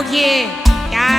อเค จ้า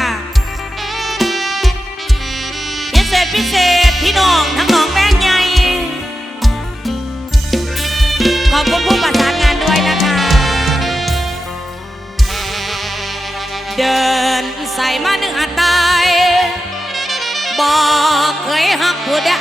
พิเศษพิเศษพี่น้องทั้งน้องแม่งใหญ่ ขอบคุณผู้ประสานงานด้วยนะคะ เดินใส่มาหนึ่งอันตายบอกเคยหักผู้ใด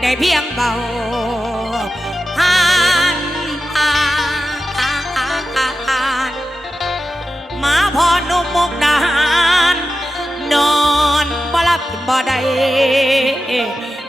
ได้เพียงเบา บ่ได้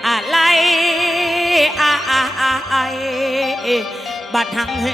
อะไรบัดทังเห็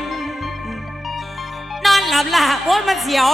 นนอนหลับละโอ้ยมันเสียว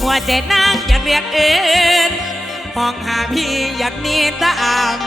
หัวใจนางอยากเรียกเอ็นห้องหาพี่อยากมีตาอาม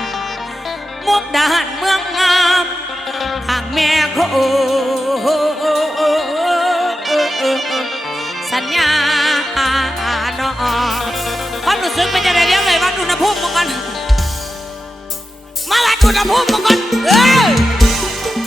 มุกดาหารเมืองงามทางแม่โคสัญญา เนาะวันรู้สึกไป็จะได้เรียกเลยวัดอุณหภูมิมังกันมาละดอุณหภูมิมังกันเออ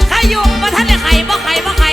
ใครอยู่มาท่านไอ้ใครบ่ใครบ่ใคร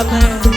i brother.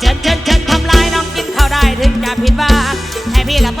เชิญเชิญเชิญทำลายน้องกินข้าวได้ถึงจะผิดว่าให้พี่ละไป